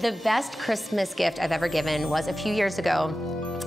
The best Christmas gift I've ever given was a few years ago.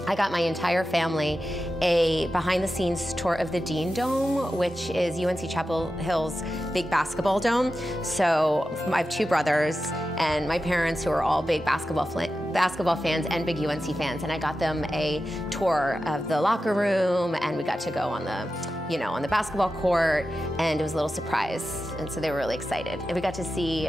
I got my entire family a behind the scenes tour of the Dean Dome, which is UNC Chapel Hill's big basketball dome. So I have two brothers and my parents who are all big basketball basketball fans and big UNC fans, and I got them a tour of the locker room, and we got to go on the, you know, on the basketball court, and it was a little surprise, and so they were really excited. And we got to see,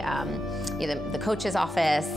um, you know, the, the coach's office,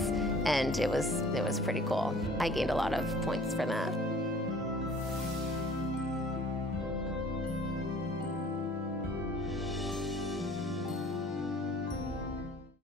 and it was it was pretty cool. I gained a lot of points for that.